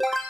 you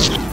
Show.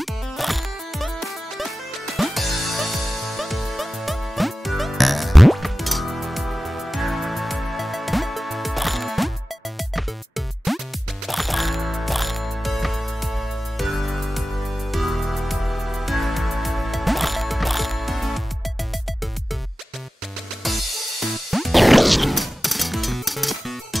Bye.